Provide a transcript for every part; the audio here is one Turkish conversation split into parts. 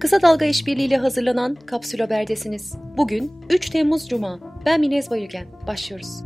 Kısa Dalga işbirliğiyle hazırlanan Kapsül Haber'desiniz. Bugün 3 Temmuz Cuma. Ben Minez Bayülgen. Başlıyoruz.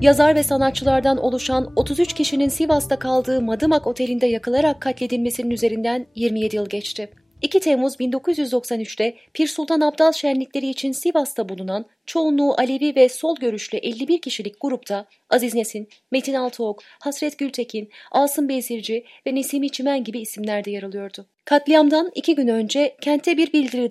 Yazar ve sanatçılardan oluşan 33 kişinin Sivas'ta kaldığı Madımak Oteli'nde yakılarak katledilmesinin üzerinden 27 yıl geçti. 2 Temmuz 1993'te Pir Sultan Abdal şenlikleri için Sivas'ta bulunan çoğunluğu Alevi ve sol görüşlü 51 kişilik grupta Aziz Nesin, Metin Altıok, Hasret Gültekin, Asım Bezirci ve Nesimi Çimen gibi isimler de yer alıyordu. Katliamdan iki gün önce kente bir bildiri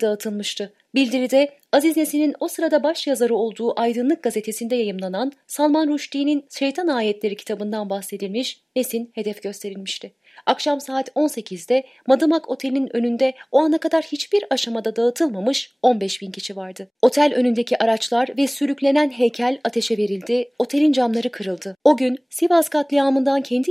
dağıtılmıştı. Bildiride Aziz Nesin'in o sırada baş yazarı olduğu Aydınlık gazetesinde yayımlanan Salman Rushdie'nin Şeytan Ayetleri kitabından bahsedilmiş, Nesin hedef gösterilmişti. Akşam saat 18'de Madımak Oteli'nin önünde o ana kadar hiçbir aşamada dağıtılmamış 15 bin kişi vardı. Otel önündeki araçlar ve sürüklenen heykel ateşe verildi, otelin camları kırıldı. O gün Sivas katliamından kendi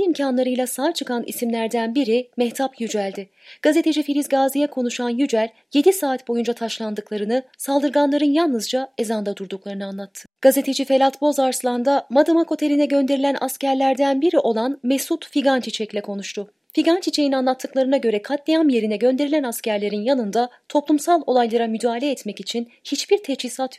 imkanlarıyla sağ çıkan isimlerden biri Mehtap Yücel'di. Gazeteci Filiz Gazi'ye konuşan Yücel 7 saat boyunca taşlandıklarını, saldırganların yalnızca ezanda durduklarını anlattı. Gazeteci Felat Bozarslan da Madımak Oteli'ne gönderilen askerlerden biri olan Mesut Figan Çiçek'le konuştu. Figan Çiçek'in anlattıklarına göre katliam yerine gönderilen askerlerin yanında toplumsal olaylara müdahale etmek için hiçbir teçhizat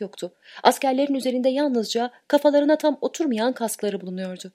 yoktu. Askerlerin üzerinde yalnızca kafalarına tam oturmayan kaskları bulunuyordu.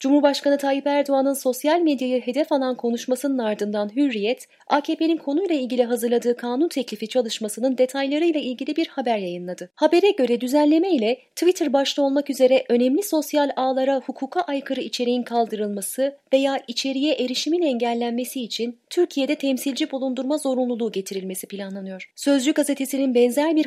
Cumhurbaşkanı Tayyip Erdoğan'ın sosyal medyayı hedef alan konuşmasının ardından Hürriyet, AKP'nin konuyla ilgili hazırladığı kanun teklifi çalışmasının detaylarıyla ilgili bir haber yayınladı. Habere göre düzenleme ile Twitter başta olmak üzere önemli sosyal ağlara hukuka aykırı içeriğin kaldırılması veya içeriğe erişimin engellenmesi için Türkiye'de temsilci bulundurma zorunluluğu getirilmesi planlanıyor. Sözcü gazetesinin benzer bir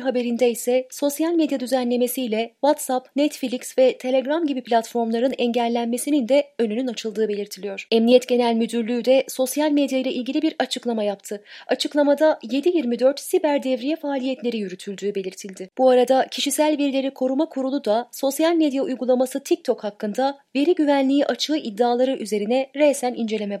haberinde ise sosyal medya düzenlemesiyle WhatsApp, Netflix ve Telegram gibi platformların engellenmesinin de önünün açıldığı belirtiliyor. Emniyet Genel Müdürlüğü de sosyal medya ile ilgili bir açıklama yaptı. Açıklamada 7-24 siber devriye faaliyetleri yürütüldüğü belirtildi. Bu arada Kişisel Verileri Koruma Kurulu da sosyal medya uygulaması TikTok hakkında veri güvenliği açığı iddiaları üzerine resen inceleme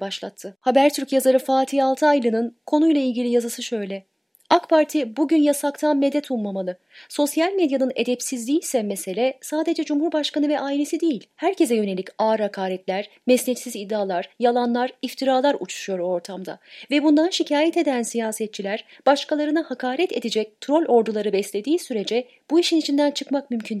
başlattı. Habertürk yazarı Fatih Altaylı'nın konuyla ilgili yazısı şöyle. AK Parti bugün yasaktan medet ummamalı. Sosyal medyanın edepsizliği ise mesele sadece Cumhurbaşkanı ve ailesi değil. Herkese yönelik ağır hakaretler, mesnetsiz iddialar, yalanlar, iftiralar uçuşuyor o ortamda. Ve bundan şikayet eden siyasetçiler başkalarına hakaret edecek troll orduları beslediği sürece bu işin içinden çıkmak mümkün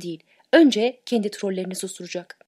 değil. Önce kendi trollerini susturacak.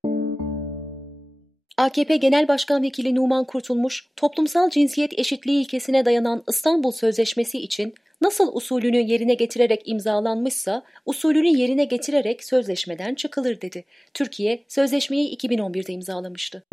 AKP Genel Başkan Vekili Numan Kurtulmuş, toplumsal cinsiyet eşitliği ilkesine dayanan İstanbul Sözleşmesi için nasıl usulünü yerine getirerek imzalanmışsa usulünü yerine getirerek sözleşmeden çıkılır dedi. Türkiye sözleşmeyi 2011'de imzalamıştı.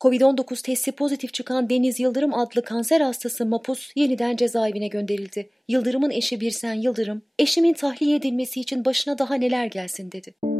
Covid-19 testi pozitif çıkan Deniz Yıldırım adlı kanser hastası Mapus yeniden cezaevine gönderildi. Yıldırım'ın eşi Birsen Yıldırım, eşimin tahliye edilmesi için başına daha neler gelsin dedi.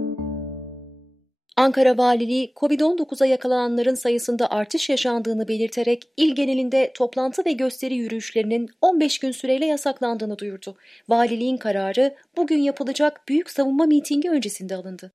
Ankara Valiliği, Covid-19'a yakalananların sayısında artış yaşandığını belirterek il genelinde toplantı ve gösteri yürüyüşlerinin 15 gün süreyle yasaklandığını duyurdu. Valiliğin kararı bugün yapılacak büyük savunma mitingi öncesinde alındı.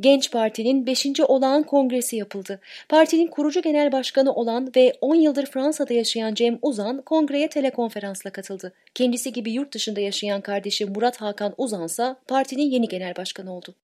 Genç Parti'nin 5. olağan kongresi yapıldı. Partinin kurucu genel başkanı olan ve 10 yıldır Fransa'da yaşayan Cem Uzan kongreye telekonferansla katıldı. Kendisi gibi yurt dışında yaşayan kardeşi Murat Hakan Uzan ise partinin yeni genel başkanı oldu.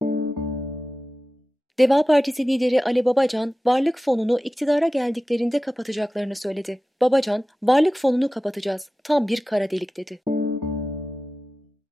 Deva Partisi lideri Ali Babacan, varlık fonunu iktidara geldiklerinde kapatacaklarını söyledi. Babacan, varlık fonunu kapatacağız, tam bir kara delik dedi.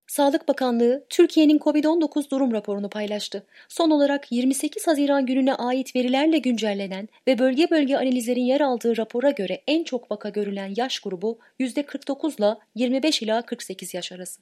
Sağlık Bakanlığı, Türkiye'nin COVID-19 durum raporunu paylaştı. Son olarak 28 Haziran gününe ait verilerle güncellenen ve bölge bölge analizlerin yer aldığı rapora göre en çok vaka görülen yaş grubu %49 ile 25 ila 48 yaş arası.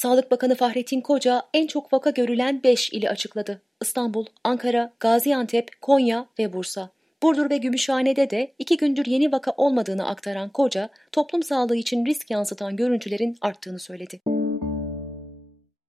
Sağlık Bakanı Fahrettin Koca en çok vaka görülen 5 ili açıkladı. İstanbul, Ankara, Gaziantep, Konya ve Bursa. Burdur ve Gümüşhane'de de iki gündür yeni vaka olmadığını aktaran Koca, toplum sağlığı için risk yansıtan görüntülerin arttığını söyledi.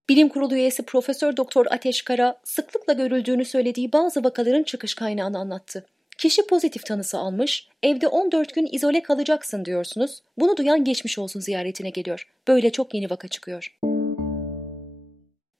Bilim Kurulu üyesi Profesör Doktor Ateş Kara, sıklıkla görüldüğünü söylediği bazı vakaların çıkış kaynağını anlattı. Kişi pozitif tanısı almış, evde 14 gün izole kalacaksın diyorsunuz. Bunu duyan geçmiş olsun ziyaretine geliyor. Böyle çok yeni vaka çıkıyor.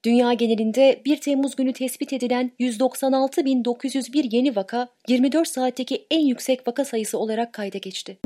Dünya genelinde 1 Temmuz günü tespit edilen 196.901 yeni vaka 24 saatteki en yüksek vaka sayısı olarak kayda geçti.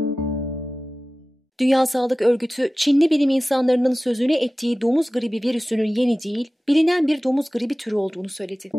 Dünya Sağlık Örgütü, Çinli bilim insanlarının sözünü ettiği domuz gribi virüsünün yeni değil, bilinen bir domuz gribi türü olduğunu söyledi.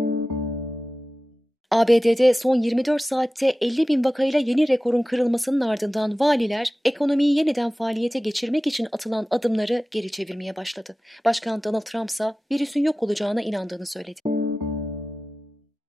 ABD'de son 24 saatte 50 bin vakayla yeni rekorun kırılmasının ardından valiler ekonomiyi yeniden faaliyete geçirmek için atılan adımları geri çevirmeye başladı. Başkan Donald Trump ise virüsün yok olacağına inandığını söyledi.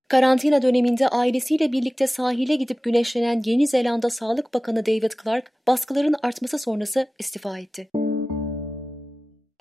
Karantina döneminde ailesiyle birlikte sahile gidip güneşlenen Yeni Zelanda Sağlık Bakanı David Clark, baskıların artması sonrası istifa etti.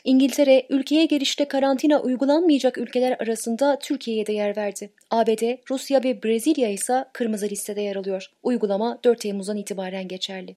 İngiltere, ülkeye girişte karantina uygulanmayacak ülkeler arasında Türkiye'ye de yer verdi. ABD, Rusya ve Brezilya ise kırmızı listede yer alıyor. Uygulama 4 Temmuz'dan itibaren geçerli.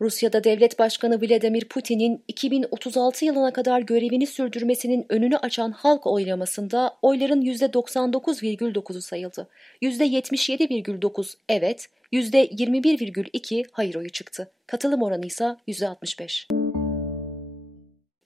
Rusya'da devlet başkanı Vladimir Putin'in 2036 yılına kadar görevini sürdürmesinin önünü açan halk oylamasında oyların %99,9'u sayıldı. %77,9 evet, %21,2 hayır oyu çıktı. Katılım oranı ise %65.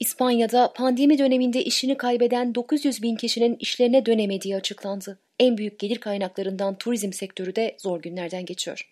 İspanya'da pandemi döneminde işini kaybeden 900 bin kişinin işlerine dönemediği açıklandı. En büyük gelir kaynaklarından turizm sektörü de zor günlerden geçiyor.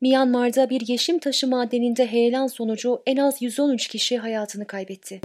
Myanmar'da bir yeşim taşı madeninde heyelan sonucu en az 113 kişi hayatını kaybetti.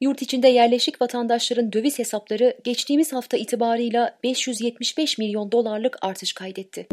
Yurt içinde yerleşik vatandaşların döviz hesapları geçtiğimiz hafta itibarıyla 575 milyon dolarlık artış kaydetti.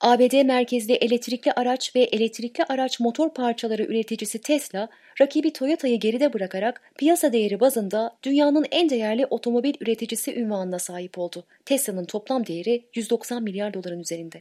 ABD merkezli elektrikli araç ve elektrikli araç motor parçaları üreticisi Tesla, rakibi Toyota'yı geride bırakarak piyasa değeri bazında dünyanın en değerli otomobil üreticisi ünvanına sahip oldu. Tesla'nın toplam değeri 190 milyar doların üzerinde.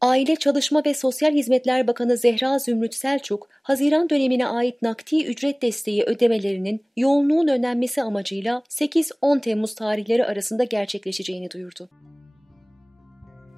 Aile Çalışma ve Sosyal Hizmetler Bakanı Zehra Zümrüt Selçuk, Haziran dönemine ait nakdi ücret desteği ödemelerinin yoğunluğun önlenmesi amacıyla 8-10 Temmuz tarihleri arasında gerçekleşeceğini duyurdu.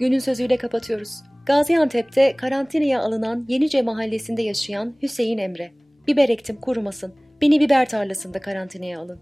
Günün sözüyle kapatıyoruz. Gaziantep'te karantinaya alınan Yenice mahallesinde yaşayan Hüseyin Emre. Biber ektim kurumasın. Beni biber tarlasında karantinaya alın.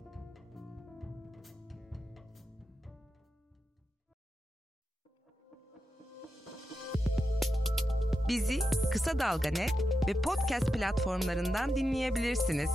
Bizi Kısa Dalga Net ve podcast platformlarından dinleyebilirsiniz.